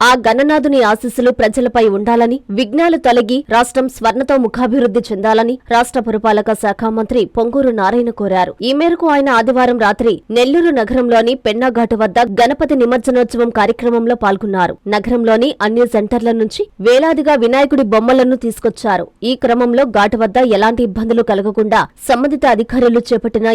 ఆ గణనాథుని ఆశీస్సులు ప్రజలపై ఉండాలని విఘ్నాలు తొలగి రాష్ట్రం స్వర్ణతో ముఖాభివృద్ధి చెందాలని రాష్ట్ర పురపాలక శాఖ మంత్రి పొంగూరు నారాయణ కోరారు. ఈ మేరకు ఆయన ఆదివారం రాత్రి నెల్లూరు నగరంలోని పెన్నాఘాటు వద్ద గణపతి నిమజ్జనోత్సవం కార్యక్రమంలో పాల్గొన్నారు. నగరంలోని అన్ని సెంటర్ల నుంచి వేలాదిగా వినాయకుడి బొమ్మలను తీసుకొచ్చారు. ఈ క్రమంలో ఘాటు వద్ద ఎలాంటి ఇబ్బందులు కలగకుండా సంబంధిత అధికారులు చేపట్టిన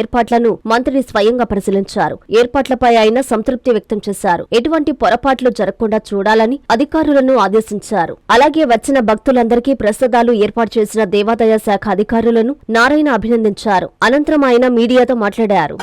ఏర్పాట్లను మంత్రి స్వయంగా పరిశీలించారు. ఏర్పాట్లపై ఆయన సంతృప్తి వ్యక్తం చేశారు. ఎటువంటి పొరపాట్లు జరగకుండా చూడాలని అధికారులను ఆదేశించారు. అలాగే వచ్చిన భక్తులందరికీ ప్రసాదాలు ఏర్పాటు చేసిన దేవాదాయ శాఖ అధికారులను నారాయణ అభినందించారు. అనంతరం ఆయన మీడియాతో మాట్లాడారు.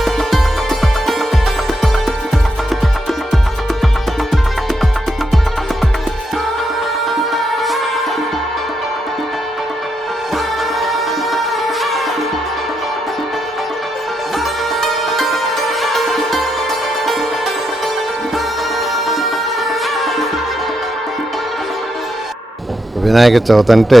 వినాయక చవితి అంటే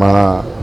మన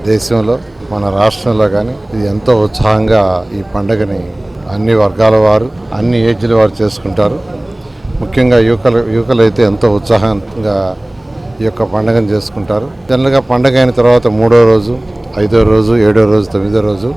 దేశంలో మన రాష్ట్రంలో కానీ ఇది ఎంతో ఉత్సాహంగా ఈ పండుగని అన్ని వర్గాల వారు అన్ని ఏజ్ల వారు చేసుకుంటారు. ముఖ్యంగా యువకులు యువకులు అయితే ఎంతో ఉత్సాహంగా ఈ యొక్క పండుగను చేసుకుంటారు. జనరల్గా పండగ అయిన తర్వాత మూడో రోజు ఐదో రోజు ఏడో రోజు తొమ్మిదో రోజు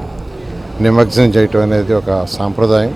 నిమజ్జనం చేయటం అనేది ఒక సాంప్రదాయం.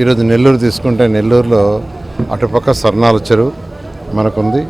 ఈరోజు నెల్లూరు తీసుకుంటే నెల్లూరులో అటుపక్క సర్ణాల చెరువు మనకుంది.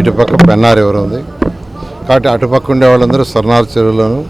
ఇటుపక్క పెన్నార్ ఉంది? కాబట్టి అటుపక్క ఉండే వాళ్ళందరూ స్వర్ణాల చెరువులోను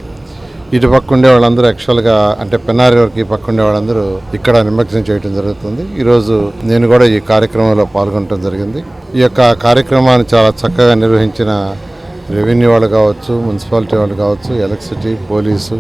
ఇటుపక్క ఉండే వాళ్ళందరూ యాక్చువల్గా అంటే పెన్నారి వరకు ఈ పక్క ఉండే వాళ్ళందరూ ఇక్కడ నిమజ్జనం చేయడం జరుగుతుంది. ఈరోజు నేను కూడా ఈ కార్యక్రమంలో పాల్గొనడం జరిగింది. ఈ యొక్క కార్యక్రమాన్ని చాలా చక్కగా నిర్వహించిన రెవెన్యూ వాళ్ళు కావచ్చు మున్సిపాలిటీ వాళ్ళు కావచ్చు electricity police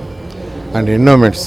and endowments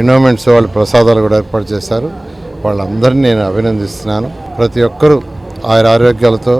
endowments వాళ్ళు ప్రసాదాలు కూడా ఏర్పాటు చేశారు. వాళ్ళందరినీ నేను అభినందిస్తున్నాను. ప్రతి ఒక్కరూ ఆయన ఆరోగ్యాలతో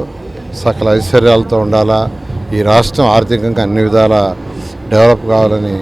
సకల ఐశ్వర్యాలతో ఉండాలా? ఈ రాష్ట్రం ఆర్థికంగా అన్ని విధాల డెవలప్ కావాలని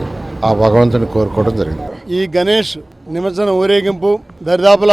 ఆ భగవంతుని కోరుకోవడం జరిగింది. ఈ గణేష్ నిమజ్జన ఊరేగింపు దరిదాపుల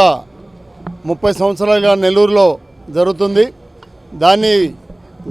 ముప్పై సంవత్సరాలుగా నెల్లూరులో జరుగుతుంది. దాన్ని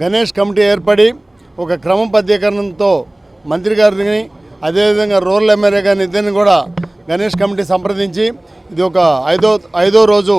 గణేష్ కమిటీ ఏర్పడి ఒక క్రమ పద్యకరణంతో మంత్రి గారిని అదేవిధంగా రూరల్ ఎమ్మెల్యే గారిని ఇద్దరిని కూడా గణేష్ కమిటీ సంప్రదించి ఇది ఒక ఐదో ఐదో రోజు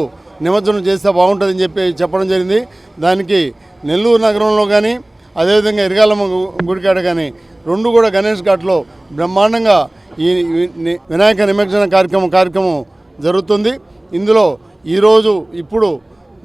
నిమజ్జనం చేస్తే బాగుంటుందని చెప్పి చెప్పడం జరిగింది. దానికి నెల్లూరు నగరంలో కానీ అదేవిధంగా ఇరగాలమ్మ గుడికాడ కానీ రెండు కూడా గణేష్ ఘాట్లో బ్రహ్మాండంగా ఈ వినాయక నిమజ్జన కార్యక్రమం కార్యక్రమం జరుగుతుంది. ఇందులో ఈరోజు ఇప్పుడు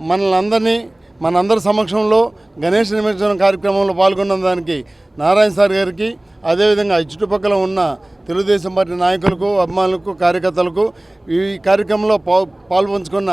మనల్ని మనందరి సమక్షంలో గణేష్ నిమజ్జనం కార్యక్రమంలో పాల్గొన్న దానికి నారాయణ సార్ గారికి అదేవిధంగా ఈ చుట్టుపక్కల ఉన్న తెలుగుదేశం పార్టీ నాయకులకు అభిమానులకు కార్యకర్తలకు ఈ కార్యక్రమంలో పా పాల్పంచుకున్న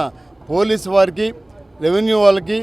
పోలీసు వారికి రెవెన్యూ వాళ్ళకి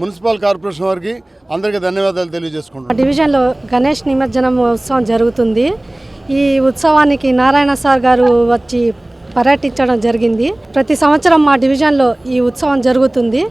మున్సిపల్ కార్పొరేషన్ వారికి అందరికీ ధన్యవాదాలు తెలియజేసుకుంటున్నాను. మా డివిజన్లో గణేష్ నిమజ్జనం ఉత్సవం జరుగుతుంది. ఈ ఉత్సవానికి నారాయణ సార్ గారు వచ్చి పర్యటించడం జరిగింది. ప్రతి సంవత్సరం మా డివిజన్లో ఈ ఉత్సవం జరుగుతుంది.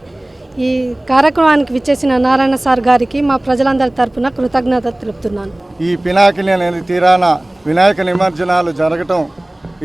ఈ కార్యక్రమానికి విచ్చేసిన నారాయణ సార్ గారికి మా ప్రజలందరి తరపున కృతజ్ఞత తెలుపుతున్నాను. ఈ పినాకిని అనేది తీరాన వినాయక నిమజ్జనాలు జరగటం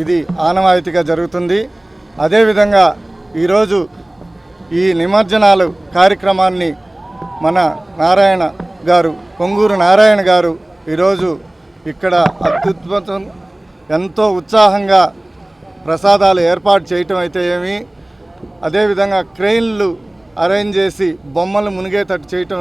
ఇది ఆనవాయితీగా జరుగుతుంది. అదేవిధంగా ఈరోజు ఈ నిమజ్జనాలు కార్యక్రమాన్ని మన నారాయణ గారు పొంగూరు నారాయణ గారు ఈరోజు ఇక్కడ అత్యుద్భుతం ఎంతో ఉత్సాహంగా ప్రసాదాలు ఏర్పాటు చేయటం అయితే ఏమి అదేవిధంగా క్రెయిన్లు అరేంజ్ చేసి బొమ్మలు మునిగేటట్టు చేయటం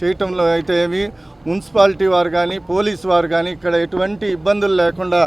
చేయటంలో అయితే ఏమి మున్సిపాలిటీ వారు కానీ పోలీసు వారు కానీ ఇక్కడ ఎటువంటి ఇబ్బందులు లేకుండా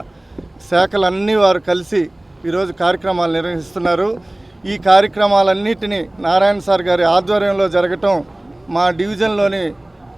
శాఖలన్నీ వారు కలిసి ఈరోజు కార్యక్రమాలు నిర్వహిస్తున్నారు. ఈ కార్యక్రమాలన్నిటినీ నారాయణ సార్ గారి ఆధ్వర్యంలో జరగటం మా డివిజన్లోని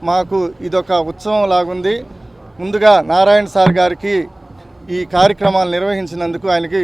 మాకు ఇదొక ఉత్సవం లాగుంది. ముందుగా నారాయణ సార్ గారికి ఈ కార్యక్రమాలు నిర్వహించినందుకు ఆయనకి